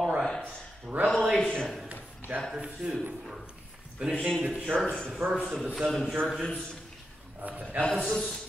All right, Revelation chapter 2. We're finishing the church, the first of the seven churches uh, to Ephesus.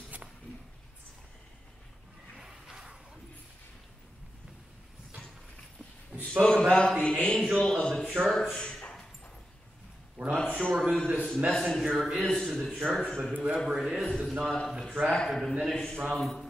We spoke about the angel of the church. We're not sure who this messenger is to the church, but whoever it is does not detract or diminish from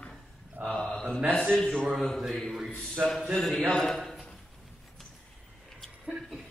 uh, the message or the receptivity of it.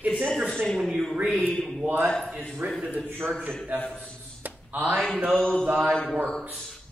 It's interesting when you read what is written to the church at Ephesus. I know thy works.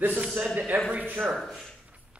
This is said to every church.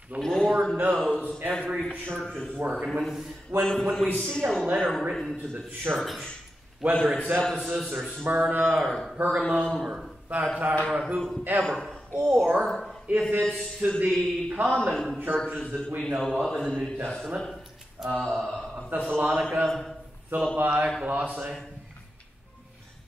The Lord knows every church's work. And when, when, when we see a letter written to the church, whether it's Ephesus or Smyrna or Pergamum or Thyatira, whoever, or if it's to the common churches that we know of in the New Testament, uh, Thessalonica, Philippi, Colossae,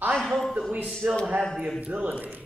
I hope that we still have the ability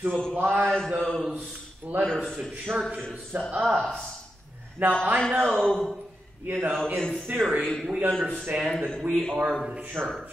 to apply those letters to churches to us. Now, I know, you know, in theory, we understand that we are the church.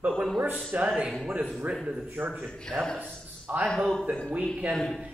But when we're studying what is written to the church at Ephesus, I hope that we can,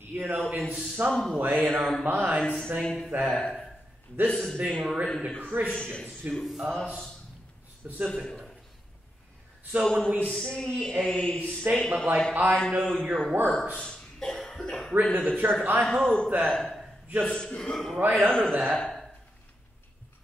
you know, in some way in our minds think that this is being written to Christians, to us specifically. So when we see a statement like, I know your works, written to the church, I hope that just right under that,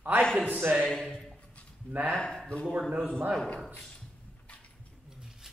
I can say, Matt, the Lord knows my works.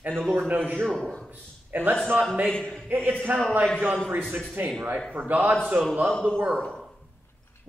And the Lord knows your works. And let's not make it's kind of like John 3:16, right? For God so loved the world.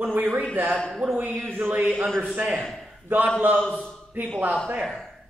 When we read that, what do we usually understand? God loves people out there.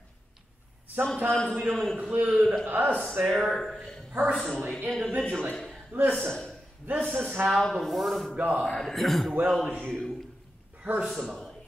Sometimes we don't include us there personally, individually. Listen, this is how the Word of God indwells you personally.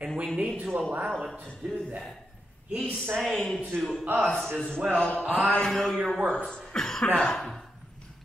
And we need to allow it to do that. He's saying to us as well, I know your works. Now,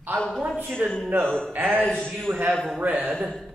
I want you to note as you have read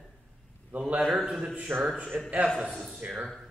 the letter to the church at Ephesus here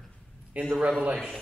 in the Revelation.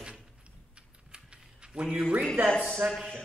When you read that section,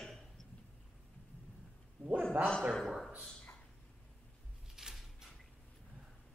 what about their works?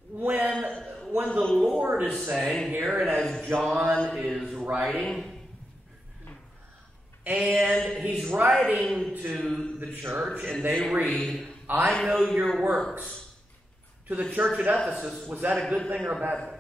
When when the Lord is saying here, and as John is writing, and he's writing to the church, and they read, I know your works. To the church at Ephesus, was that a good thing or a bad thing?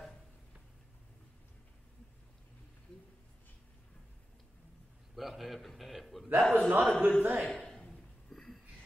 About half and half, wasn't it? That was not a good thing.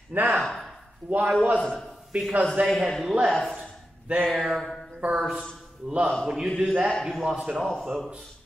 Now, why wasn't it? Because they had left their first love. When you do that, you've lost it all, folks.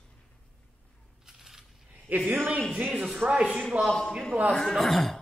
If you leave Jesus Christ, you've lost, you've lost it all.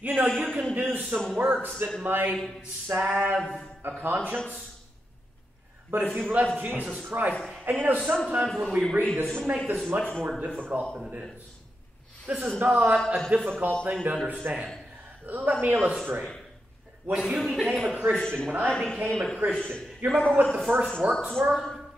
You know, you can do some works that might salve a conscience, but if you've left Jesus Christ, and you know, sometimes when we read this, we make this much more difficult than it is. This is not a difficult thing to understand. Let me illustrate. When you became a Christian, when I became a Christian, you remember what the first works were?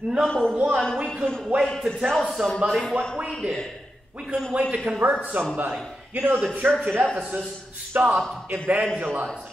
Number one, we couldn't wait to tell somebody what we did. We couldn't wait to convert somebody. You know, the church at Ephesus stopped evangelizing.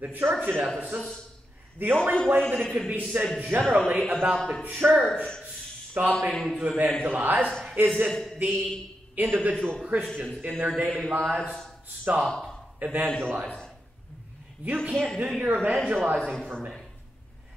The church at Ephesus, the only way that it could be said generally about the church stopping to evangelize is if the individual Christians in their daily lives stopped evangelizing. You can't do your evangelizing for me.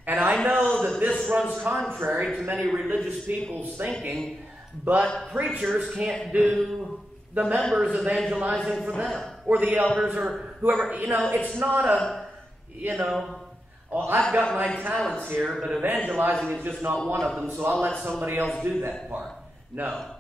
And I know that this runs contrary to many religious people's thinking, but preachers can't do the members evangelizing for them, or the elders, or whoever. You know, it's not a, you know, well, I've got my talents here, but evangelizing is just not one of them, so I'll let somebody else do that part. No.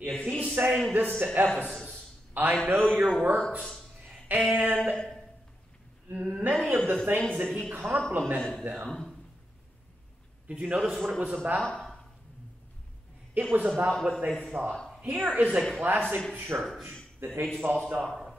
If he's saying this to Ephesus, I know your works. And many of the things that he complimented them, did you notice what it was about? It was about what they thought. Here is a classic church that hates false doctrine.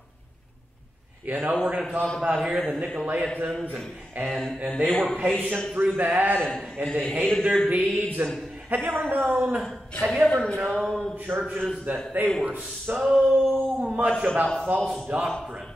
You know, we're going to talk about here the Nicolaitans, and, and, and they were patient through that, and, and they hated their deeds. And have you ever known, have you ever known churches that they were so much about false doctrine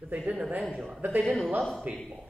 that they didn't evangelize, that they didn't love people?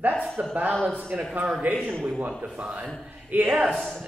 That's the balance in a congregation we want to find. Yes,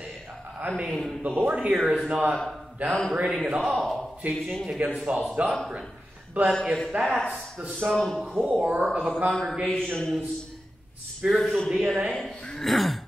I mean, the Lord here is not downgrading at all teaching against false doctrine. But if that's the sum core of a congregation's spiritual DNA,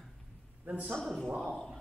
then something's wrong.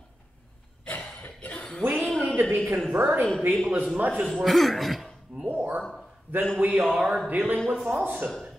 We need to be converting people as much as we're more than we are dealing with falsehood.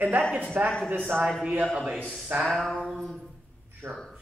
And that gets back to this idea of a sound church.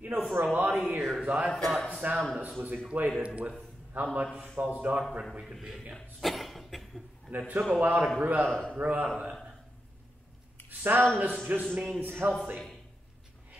You know, for a lot of years, I thought soundness was equated with how much false doctrine we could be against. And it took a while to grow out of, grow out of that. Soundness just means healthy.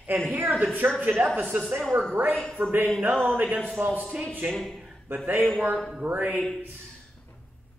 And here, the church at Ephesus, they were great for being known against false teaching, but they weren't great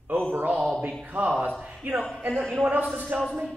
overall because, you know, and you know what else this tells me?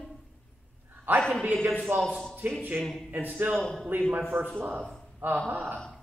I can be against false teaching and still leave my first love. Aha.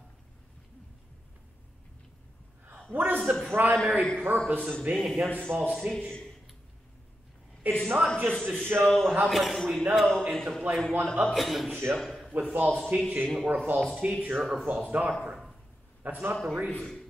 What is the primary purpose of being against false teaching? It's not just to show how much we know and to play one upsmanship with false teaching or a false teacher or false doctrine. That's not the reason.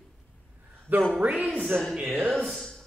The reason is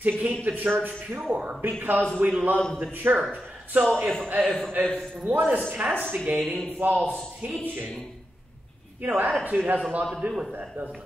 to keep the church pure because we love the church. So if, if, if one is castigating false teaching, you know, attitude has a lot to do with that, doesn't it?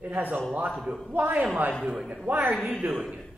It has a lot to do. Why am I doing it? Why are you doing it?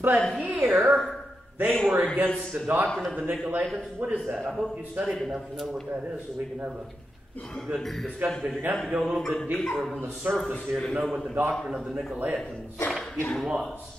But here, they were against the doctrine of the Nicolaitans. What is that? I hope you studied enough to know what that is so we can have a good discussion. Because you're going to have to go a little bit deeper than the surface here to know what the doctrine of the Nicolaitans even was.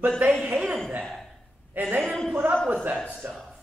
But they hated that. And they didn't put up with that stuff.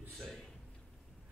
You see.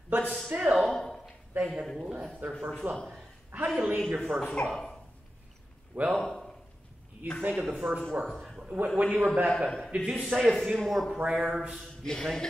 But still, they had left their first love. How do you leave your first love? Well, you think of the first word. When you were baptized, did you say a few more prayers, do you think,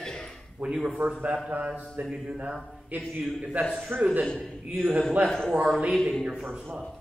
when you were first baptized than you do now? If you if that's true, then you have left or are leaving your first love.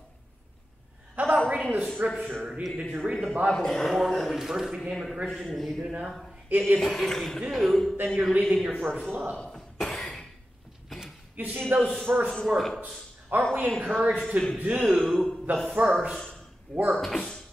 How about reading the scripture? Did you read the Bible more when you first became a Christian than you do now? If, if you do, then you're leaving your first love. You see, those first works, aren't we encouraged to do the first works?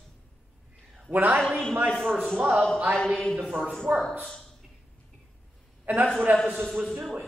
When I leave my first love, I leave the first works. And that's what Ephesus was doing.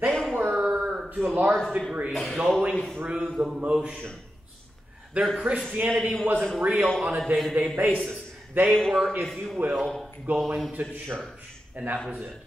They were, to a large degree, going through the motions. Their Christianity wasn't real on a day to day basis. They were, if you will, going to church. And that was it.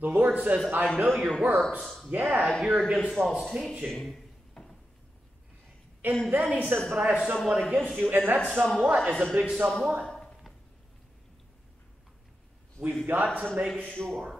The Lord says, I know your works. Yeah, you're against false teaching. And then he says, But I have somewhat against you. And that somewhat is a big somewhat. We've got to make sure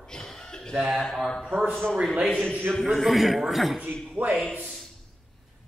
that our personal relationship with the Lord, which equates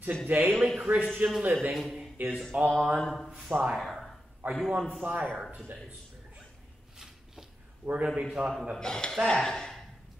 to daily Christian living is on fire. Are you on fire today, spiritually? We're going to be talking about that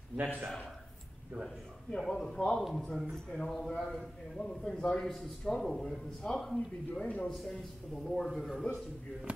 next hour. Go ahead, John. Yeah, of the problems and, and all that, and, and one of the things I used to struggle with is how can you be doing those things for the Lord that are listed good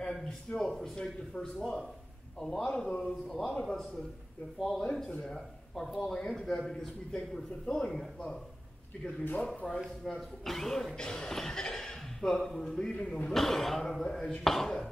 and still forsake your first love? A lot of those, a lot of us that, that fall into that are falling into that because we think we're fulfilling that love because we love Christ and that's what we're doing. But we're leaving the limit out of it, as you said,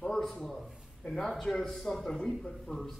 first love. And not just something we put first,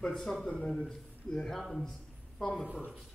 but something that is that happens from the first.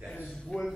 Yes. Is what,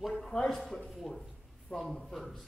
what Christ put forth from the first.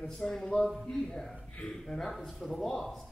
And the same love he had. And that was for the lost.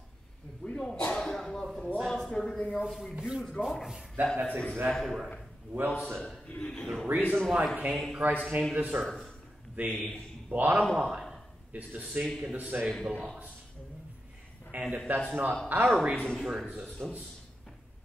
If we don't have that love for the lost, everything else we do is gone. That, that's exactly right. Well said. The reason why came, Christ came to this earth, the bottom line, is to seek and to save the lost. And if that's not our reason for existence,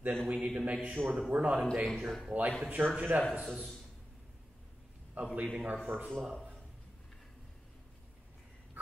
then we need to make sure that we're not in danger, like the church at Ephesus, of leaving our first love.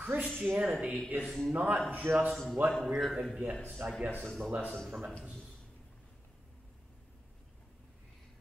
Christianity is not just what we're against, I guess, is the lesson from Ephesus.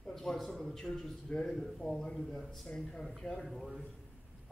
That's why some of the churches today that fall into that same kind of category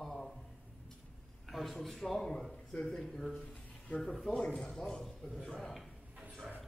um, are so strong with it. They think they're they're fulfilling that love, but they're not. That's right.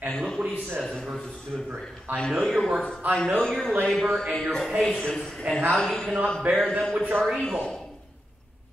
And look what he says in verses 2 and 3. I know your works, I know your labor and your patience, and how you cannot bear them which are evil.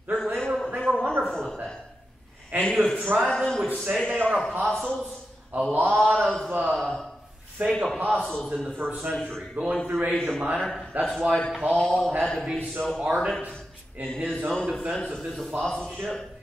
They're, they, were, they were wonderful at that. And you have tried them which say they are apostles. A lot of uh, fake apostles in the first century, going through Asia Minor. That's why Paul had to be so ardent in his own defense of his apostleship.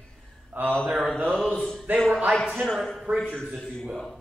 Uh, there are those, they were itinerant preachers, if you will,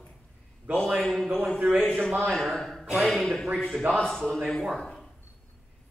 going, going through Asia Minor, claiming to preach the gospel, and they weren't.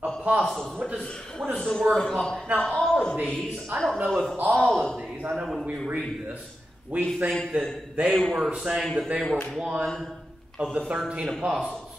Apostles. What does, what does the word apostle? Now, all of these, I don't know if all of these, I know when we read this, we think that they were saying that they were one of the 13 apostles.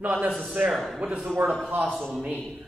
Not necessarily. What does the word apostle mean?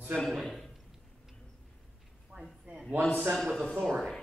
Simply. One sent with authority.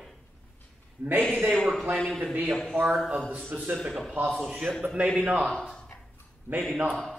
Maybe they were claiming to be a part of the specific apostleship, but maybe not. Maybe not.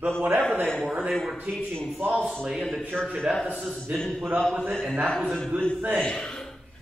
But whatever they were, they were teaching falsely, and the church at Ephesus didn't put up with it, and that was a good thing.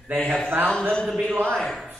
They have found them to be liars.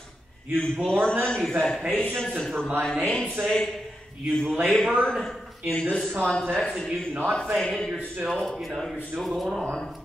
You've borne them, you've had patience, and for my name's sake, you've labored in this context, and you've not fainted. You're still, you know, you're still going on.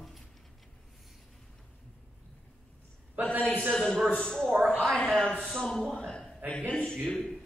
But then he says in verse 4, I have somewhat against you.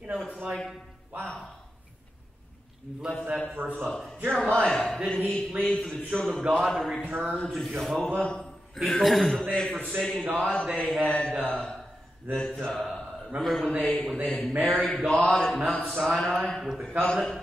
You know, it's like, wow, you've left that first love. Jeremiah, didn't he plead for the children of God to return to Jehovah? He told them that they had forsaken God. They had, uh, that, uh, remember when they, when they had married God at Mount Sinai with the covenant?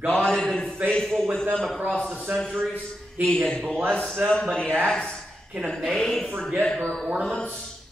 God had been faithful with them across the centuries. He had blessed them, but he asked, can a maid forget her ornaments?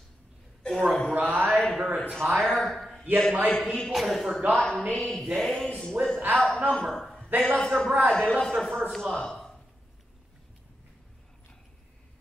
Or a bride her attire? Yet my people have forgotten me days without number. They left their bride, they left their first love.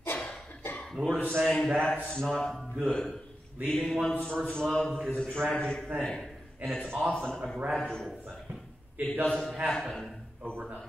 The Lord is saying that's not good. Leaving one's first love is a tragic thing, and it's often a gradual thing. It doesn't happen overnight.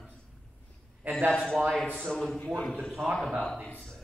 And that's why it's so important to talk about these things.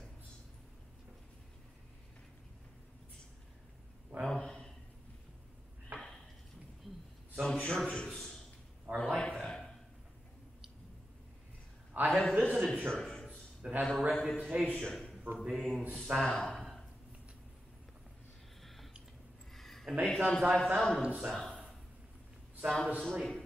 Well, some churches are like that. I have visited churches that have a reputation for being sound. And many times I've found them sound, sound asleep.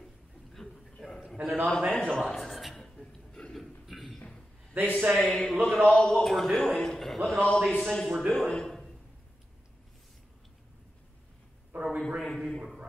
And they're not evangelizing. They say, look at all what we're doing, look at all these things we're doing, but are we bringing people to Christ?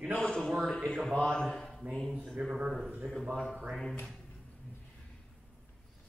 You know what the word Ichabod means? Have you ever heard of Ichabod crane?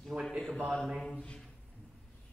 You know what Ichabod means?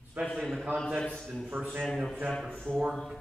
Especially in the context in 1 Samuel chapter 4.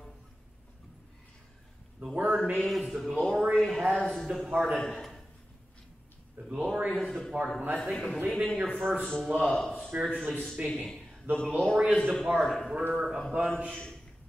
The word means the glory has departed. The glory has departed. When I think of leaving your first love, spiritually speaking, the glory is departed. We're a bunch,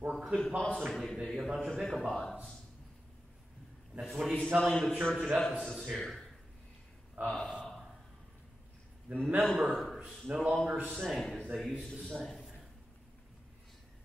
or could possibly be, a bunch of Ichabods. That's what he's telling the church at Ephesus here. Uh, the members no longer sing as they used to sing.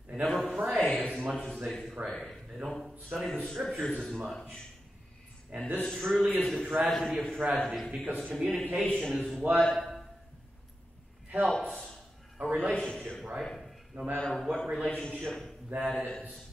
They never pray as much as they prayed. They don't study the scriptures as much. And this truly is the tragedy of tragedies because communication is what helps a relationship, right? No matter what relationship that is.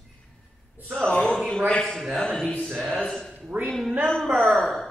So he writes to them and he says, Remember.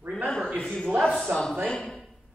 Remember, if you've left something,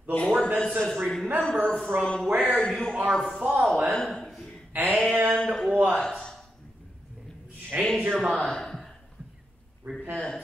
the Lord then says, Remember from where you are fallen and what? Change your mind. Repent.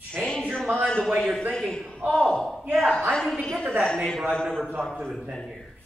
Change your mind the way you're thinking. Oh, yeah, I need to get to that neighbor I've never talked to in 10 years.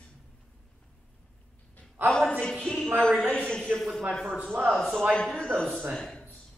I want to keep my relationship with my first love, so I do those things.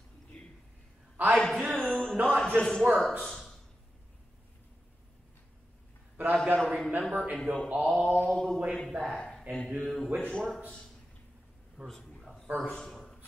I do not just works, but I've got to remember and go all the way back and do which works? First First works.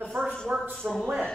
The first works from when?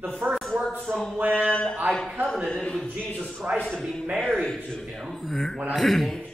The first works from when I covenanted with Jesus Christ to be married to him when I mm-hmm. became his child.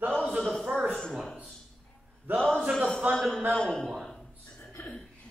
Those are the first ones. Those are the fundamental ones.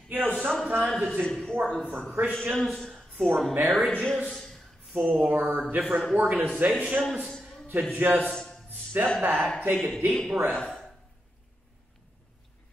You know, sometimes it's important for Christians, for marriages, for different organizations to just step back, take a deep breath,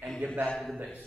and get back to the basics.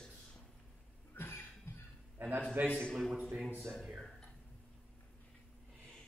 And that's basically what's being said here.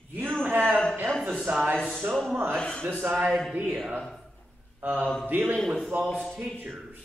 You have emphasized so much this idea of dealing with false teachers.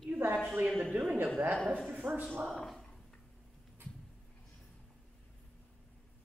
You've actually, in the doing of that, left your first love.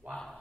Wow.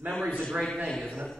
Memory's a great thing, isn't it?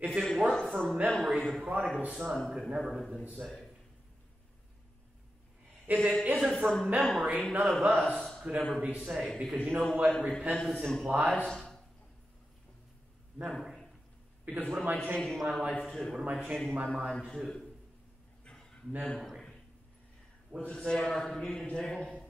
If it weren't for memory, the prodigal son could never have been saved. If it isn't for memory, none of us could ever be saved. Because you know what repentance implies? Memory. Because what am I changing my life to? What am I changing my mind to? Memory. What's it say on our communion table?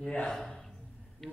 Yeah.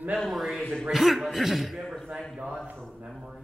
Memory is a great blessing. Have you ever thanked God for memory?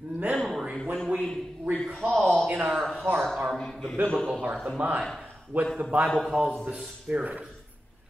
Memory, when we recall in our heart, our the biblical heart, the mind, what the Bible calls the spirit.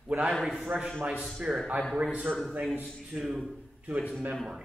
When I refresh my spirit, I bring certain things to, to its memory.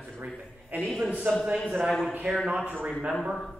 That's a great thing. And even some things that I would care not to remember,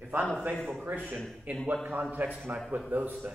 if I'm a faithful Christian, in what context can I put those things?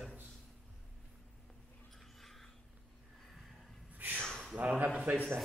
I don't have to face that.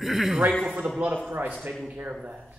Grateful for the blood of Christ taking care of that.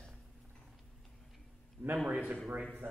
Memory is a great thing.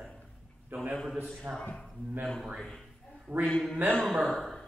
Don't ever discount memory. Remember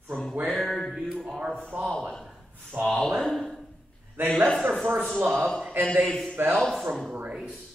from where you are fallen. Fallen? They left their first love and they fell from grace.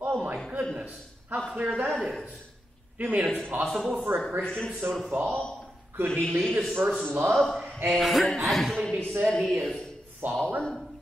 Oh my goodness, how clear that is. Do you mean it's possible for a Christian so to fall? Could he leave his first love and actually be said he is fallen?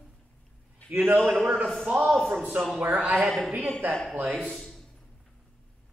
You know, in order to fall from somewhere, I had to be at that place.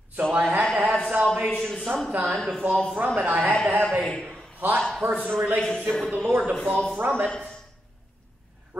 So I had to have salvation sometime to fall from it. I had to have a hot personal relationship with the Lord to fall from it.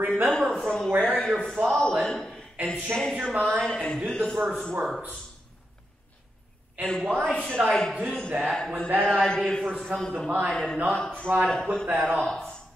Remember from where you're fallen and change your mind and do the first works. And why should I do that when that idea first comes to mind and not try to put that off?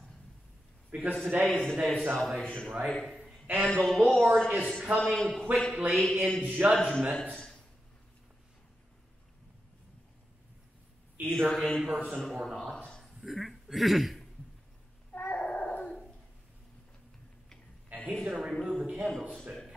Because today is the day of salvation, right? And the Lord is coming quickly in judgment, either in person or not. and He's going to remove the candlestick.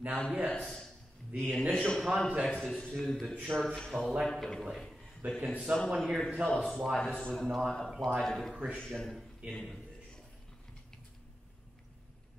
Now, yes, the initial context is to the church collectively. But can someone here tell us why this would not apply to the Christian individual?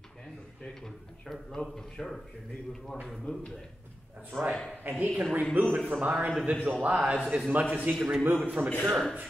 The candlestick was the church, local church, and he was going to remove that. That's right. And he can remove it from our individual lives as much as he can remove it from a church.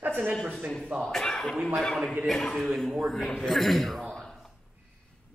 That's an interesting thought that we might want to get into in more detail later on.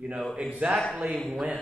You know, exactly when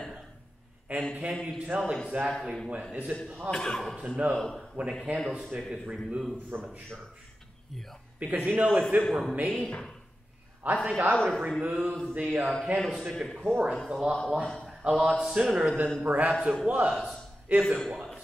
and can you tell exactly when? Is it possible to know when a candlestick is removed from a church? Yeah. Because you know, if it were me, I think I would have removed the uh, candlestick at Corinth a lot, lot, a lot sooner than perhaps it was, if it was,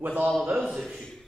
with all of those issues.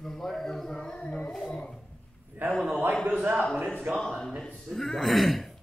The light goes out, you know it's gone. Yeah, when the light goes out, when it's gone, it's, it's gone.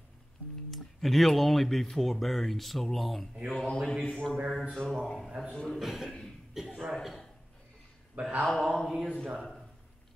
And he'll only be forbearing so long. He'll only be forbearing so long. Absolutely. That's right. But how long he has done it,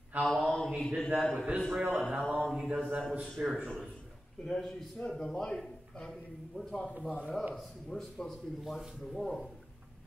how long he did that with Israel, and how long he does that with spiritual Israel. But as you said, the light, I mean, we're talking about us, we're supposed to be the light of the world.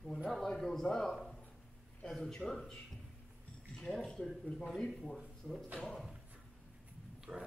When that light goes out, as a church, candlestick, there's no need for it, so it's gone. Right.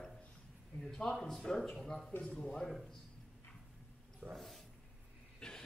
And you're talking spiritual, not physical items.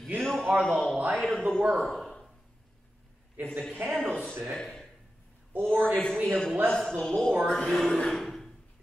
You are the light of the world. If the candlestick, or if we have left the Lord, who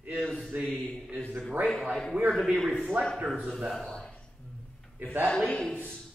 is the is the great light, we are to be reflectors of that light. If that leaves,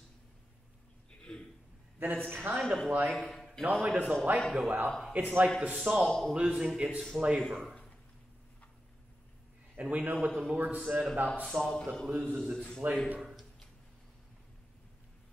then it's kind of like not only does the light go out, it's like the salt losing its flavor. And we know what the Lord said about salt that loses its flavor.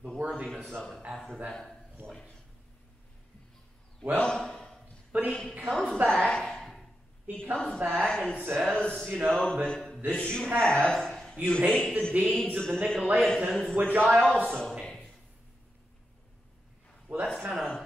The worthiness of it after that point. Well, but he comes back. He comes back and says, you know, but this you have. You hate the deeds of the Nicolaitans, which I also hate. Well, that's kind of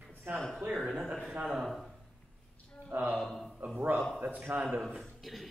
that's kind of clear, isn't it? That's kind of um, abrupt. That's kind of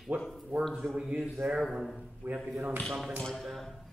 what words do we use there when we have to get on something like that?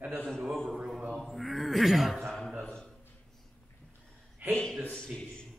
That doesn't go over real well our time, does it? Hate this teaching.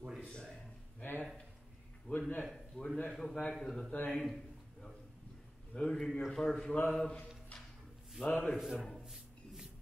What are you saying? Matt, wouldn't that, wouldn't that go back to the thing, losing your first love? Love is the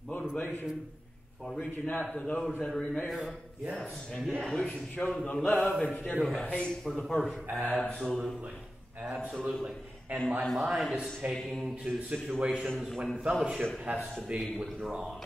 motivation for reaching out to those that are in error. Yes. And yes. we should show the love instead of the hate for the person. Absolutely. Absolutely. And my mind is taking to situations when fellowship has to be withdrawn.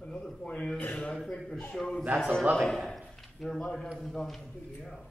Another point is that I think this shows. That's that a their loving light- act. Their light hasn't gone completely out.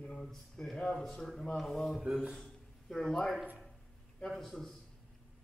You know, it's, they have a certain amount of love. Who's Their light, Ephesus,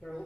their,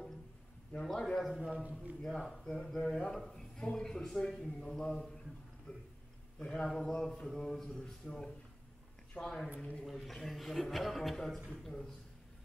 their light hasn't gone completely out. They, they haven't fully forsaken the love completely. They have a love for those that are still trying in any way to change them. And I don't know if that's because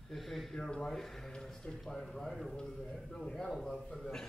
they think they're right and they're gonna stick by it right, or whether they really had a love for them,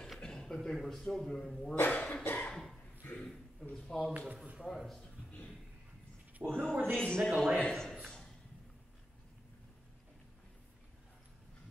but they were still doing work that was positive for Christ. Well, who were these Nicolaitans?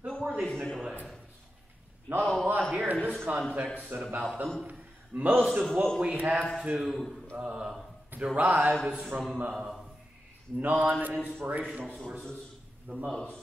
Who were these Nicolaitans? Not a lot here in this context said about them. Most of what we have to uh, derive is from uh, non inspirational sources, the most.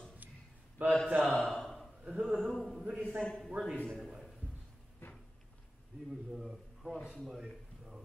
But uh, who, who, who do you think were these Nicolaitans? He was a proselyte, uh,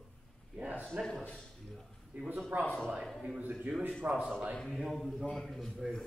Yes, Nicholas. yeah. He was a proselyte. He was a Jewish proselyte. He held the doctrine of Balaam.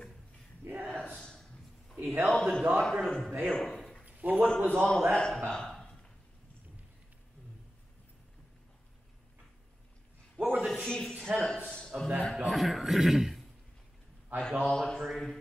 Yes. He held the doctrine of Balaam. Well, what was all that about? What were the chief tenets of that doctrine? Idolatry,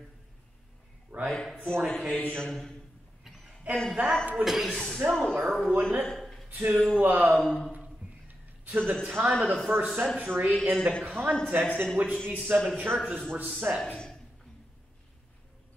right? Fornication. And that would be similar, wouldn't it, to, um, to the time of the first century in the context in which these seven churches were set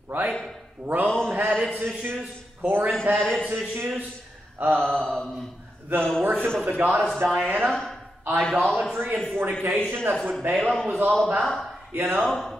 right? Rome had its issues, Corinth had its issues, um, the worship of the goddess Diana, idolatry and fornication, that's what Balaam was all about, you know?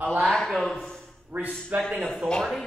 A lack of respecting authority.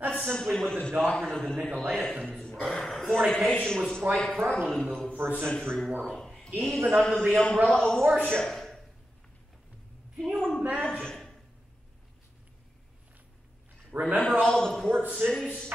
That's simply what the doctrine of the Nicolaitans were. Fornication was quite prevalent in the first century world, even under the umbrella of worship. Can you imagine? Remember all of the port cities?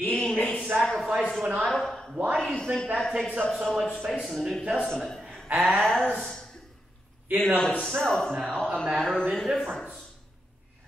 Eating meat sacrificed to an idol? Why do you think that takes up so much space in the New Testament? As, in of itself now, a matter of indifference.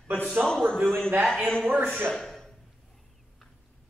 But some were doing that in worship.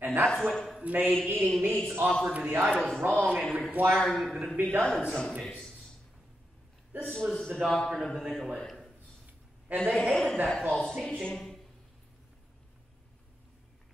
And that's what made eating meats offered to the idols wrong and requiring it be done in some cases. This was the doctrine of the Nicolaitans. And they hated that false teaching.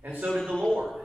And so did the Lord.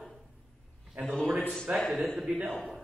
And the Lord expected it to be dealt with.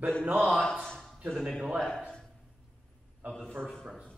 But not to the neglect of the first principles.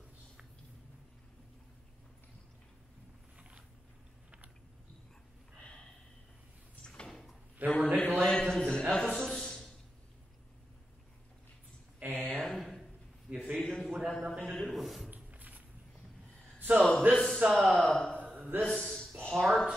There were Nicolaitans in Ephesus, and the Ephesians would have nothing to do with them. So this uh, this part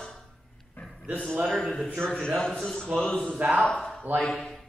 this letter to the church at Ephesus closes out like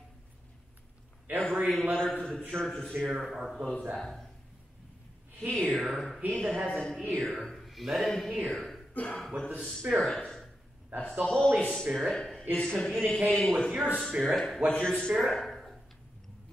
every letter to the churches here are closed out. Hear, he that has an ear, let him hear what the Spirit, that's the Holy Spirit, is communicating with your spirit. What's your spirit?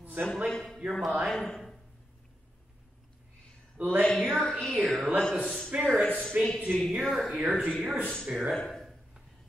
Simply your mind. Let your ear, let the Spirit speak to your ear, to your spirit,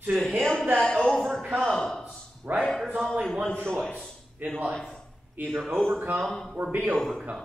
to him that overcomes. Right? There's only one choice in life either overcome or be overcome.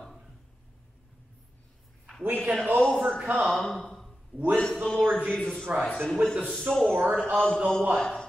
We can overcome with the Lord Jesus Christ and with the sword of the what?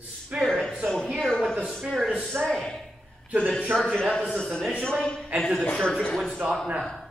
Spirit. So hear what the Spirit is saying to the church at Ephesus initially and to the church at Woodstock now.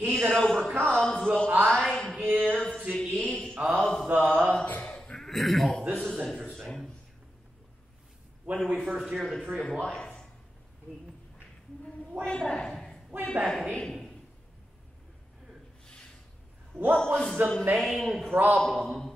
He that overcomes will I give to eat of the. oh, this is interesting. When did we first hear the tree of life? Way back. Way back in Eden. What was the main problem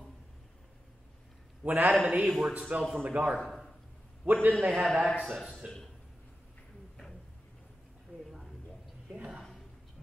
when Adam and Eve were expelled from the garden? What didn't they have access to? Yeah,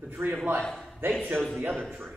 the tree of life. They chose the other tree.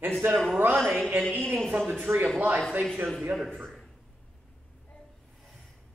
Instead of running and eating from the tree of life, they chose the other tree.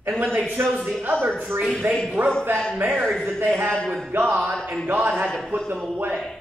And when they chose the other tree, they broke that marriage that they had with God, and God had to put them away.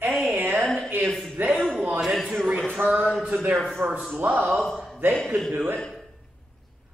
And if they wanted to return to their first love, they could do it.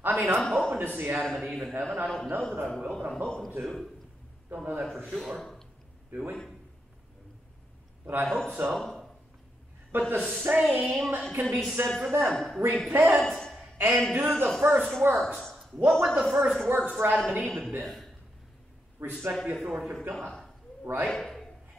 I mean, I'm hoping to see Adam and Eve in heaven. I don't know that I will, but I'm hoping to. Don't know that for sure. Do we? But I hope so. But the same can be said for them. Repent and do the first works. What would the first works for Adam and Eve have been? Respect the authority of God, right?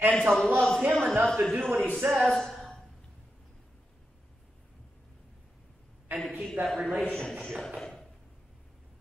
And to love Him enough to do what He says and to keep that relationship.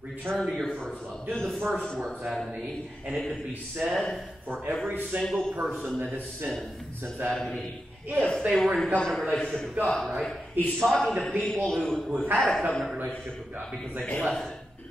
Return to your first love. Do the first works, Adam and Eve, and it could be said for every single person that has sinned since Adam and Eve if they were in covenant relationship with God, right? He's talking to people who, who have had a covenant relationship with God because they left it.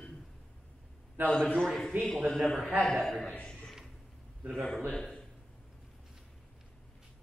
Now, the majority of people have never had that relationship that have ever lived.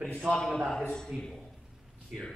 But he's talking about his people here.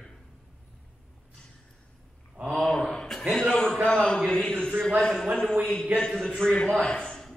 All right. Him that overcome, I will give eat to the tree of life. And when do we get to the tree of life?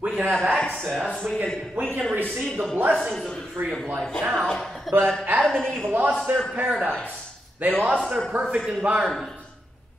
We can have access. We can, we can receive the blessings of the tree of life now. But Adam and Eve lost their paradise. They lost their perfect environment.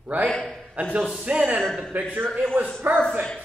Right? Until sin entered the picture, it was perfect.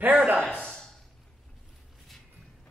Paradise.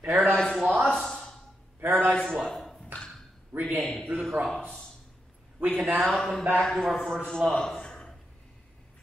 Paradise lost. Paradise what? Regained through the cross. We can now come back to our first love.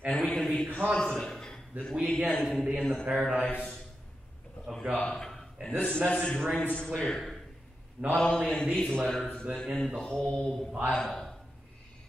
And we can be confident that we again can be in the paradise of God. And this message rings clear, not only in these letters, but in the whole Bible.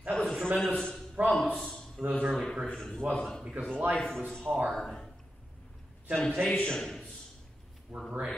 That was a tremendous promise for those early Christians, wasn't it? Because life was hard, temptations were great.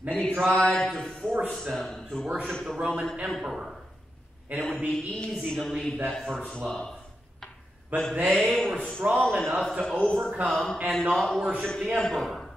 Many tried to force them to worship the Roman emperor, and it would be easy to leave that first love. But they were strong enough to overcome and not worship the emperor.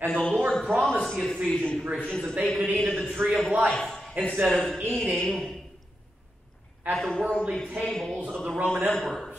And the Lord promised the Ephesian Christians that they could eat of the tree of life instead of eating at the worldly tables of the Roman emperors.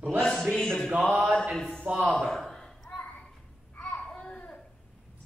Blessed be the God and Father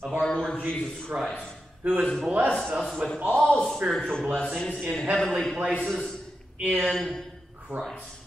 of our Lord Jesus Christ who has blessed us with all spiritual blessings in heavenly places in Christ.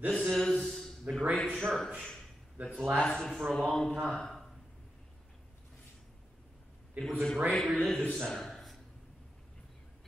This is the great church that's lasted for a long time. It was a great religious center.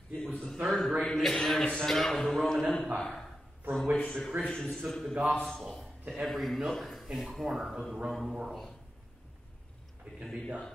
It was the third great missionary center of the Roman Empire, from which the Christians took the gospel to every nook and corner of the Roman world. It can be done.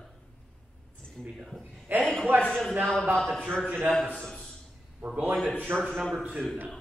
It can be done. Any questions now about the church at Ephesus? We're going to church number two now.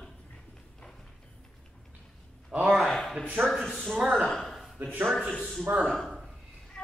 All right, the church of Smyrna. The church of Smyrna.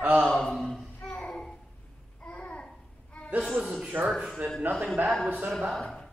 Um, this was a church that nothing bad was said about it.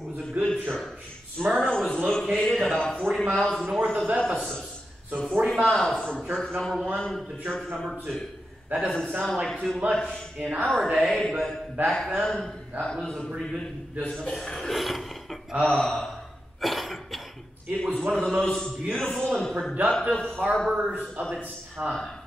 It was a good church. Smyrna was located about 40 miles north of Ephesus. So 40 miles from church number one to church number two. That doesn't sound like too much in our day, but back then, that was a pretty good distance. Uh, it was one of the most beautiful and productive harbors of its time.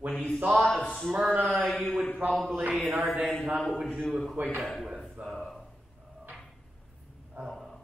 When you thought of Smyrna, you would probably, in our day and time, what would you equate that with? Uh, uh, I don't know.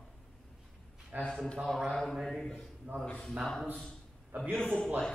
Aspen, Colorado, maybe, but not as mountainous. A beautiful place.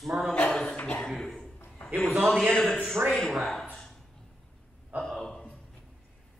Smyrna was, was beautiful. It was on the end of a trade route. Uh oh.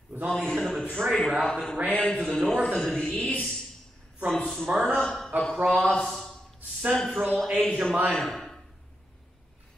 It was on the end of a trade route that ran to the north and to the east from Smyrna across central Asia Minor.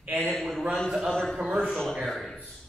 And it would run to other commercial areas.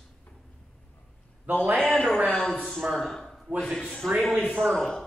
The land around Smyrna was extremely fertile.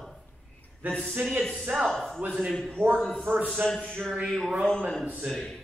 The city itself was an important first century Roman city.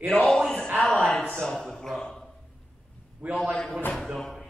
It always allied itself with Rome. We all like winners, don't we?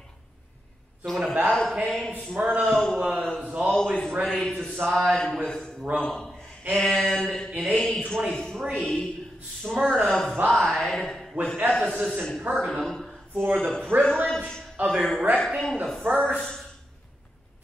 So when a battle came, Smyrna was always ready to side with Rome. And in AD 23, Smyrna vied with Ephesus and Pergamum for the privilege of erecting the first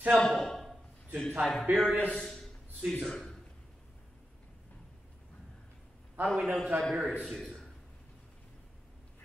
temple to Tiberius Caesar. How do we know Tiberius Caesar?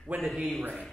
When did he reign?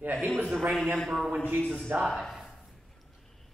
Yeah, he was the reigning emperor when Jesus died,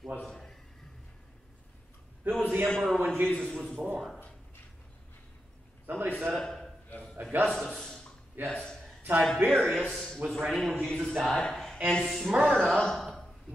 wasn't he? Who was the emperor when Jesus was born? Somebody said it. Augustus. Yes. Tiberius was reigning when Jesus died, and Smyrna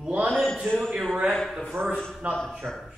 wanted to erect the first, not the church.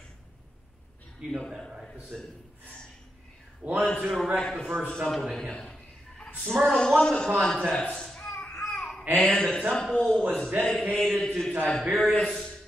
You know that, right? The city. Wanted to erect the first temple to him. Smyrna won the contest. And the temple was dedicated to Tiberius,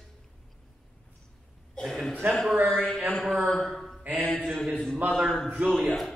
the contemporary emperor, and to his mother Julia.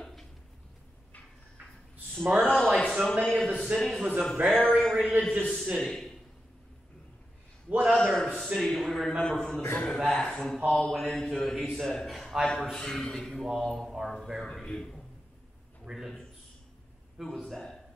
Smyrna, like so many of the cities, was a very religious city. What other city do we remember from the book of Acts when Paul went into it? He said, I perceive that you all are very evil, religious. Who was that?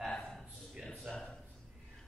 Athens. Yes, Athens.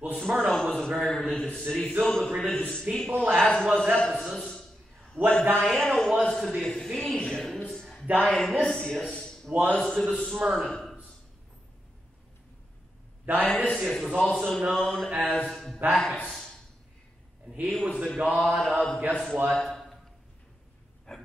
Well, Smyrna was a very religious city, filled with religious people, as was Ephesus. What Diana was to the Ephesians, Dionysius was to the Smyrnans. Dionysius was also known as Bacchus. And he was the god of, guess what?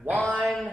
Wine.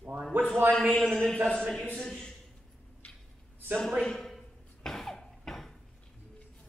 Wine. What's wine mean in the New Testament usage? Simply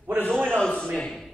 what does oinos mean?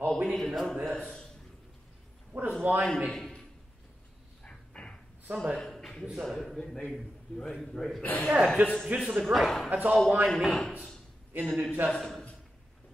Oh, we need to know this. What does wine mean? Somebody, great. Yeah, just juice of the grape. That's all wine means in the New Testament.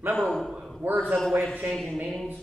Remember, words have a way of changing meanings?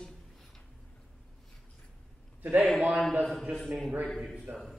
Today, wine doesn't just mean grape juice, does it?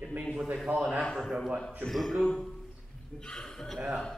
It means what they call in Africa, what? Chibuku? Yeah.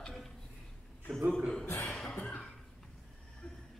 Chibuku.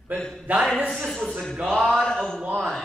But Dionysus was the god of wine.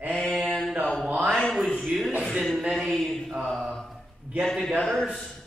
And uh, wine was used in many uh, get togethers,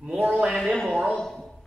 moral and immoral.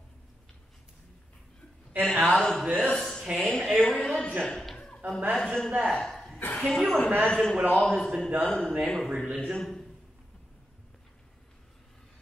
And out of this came a religion. Imagine that. Can you imagine what all has been done in the name of religion?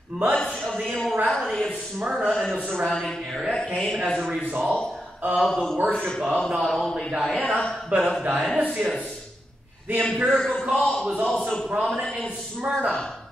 Much of the immorality of Smyrna and the surrounding area came as a result of the worship of not only Diana, but of Dionysius. The imperial cult was also prominent in Smyrna.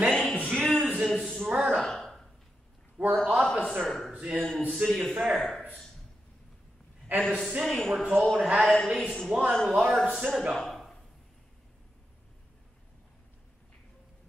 Many Jews in Smyrna were officers in city affairs. And the city, we're told, had at least one large synagogue.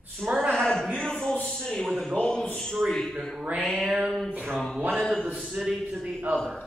Smyrna had a beautiful city with a golden street that ran from one end of the city to the other.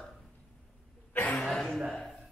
Imagine that.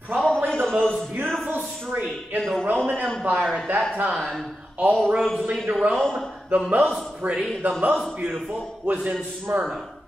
Probably the most beautiful street in the Roman Empire at that time. All roads lead to Rome. The most pretty, the most beautiful, was in Smyrna.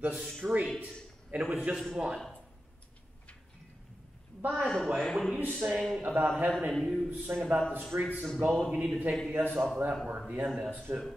The street, and it was just one. By the way, when you sing about heaven and you sing about the streets of gold, you need to take the S off of that word, the NS too.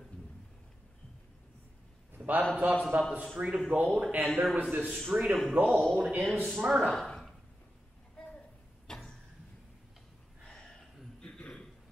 The Bible talks about the street of gold, and there was this street of gold in Smyrna.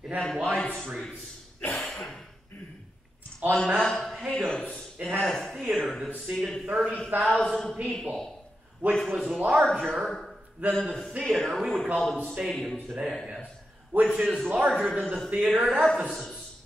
It had wide streets. On Mount Pagos, it had a theater that seated 30,000 people, which was larger than the theater. We would call them stadiums today, I guess, which is larger than the theater at Ephesus,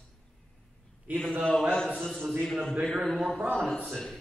even though Ephesus was even a bigger and more prominent city.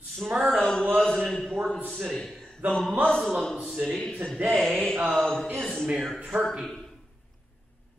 Smyrna was an important city. The Muslim city today of Izmir, Turkey,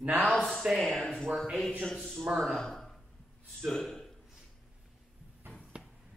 now stands where ancient Smyrna stood.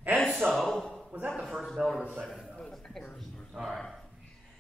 And so, was that the first bell or the second bell? All right.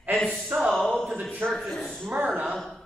And so, to the church at Smyrna,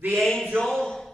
the angel.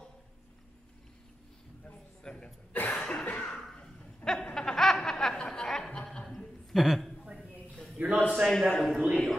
You're not saying that with glee, are you?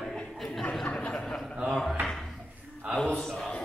All right. I will stop.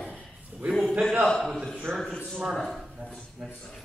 We will pick up with the church at Smyrna next, next Sunday.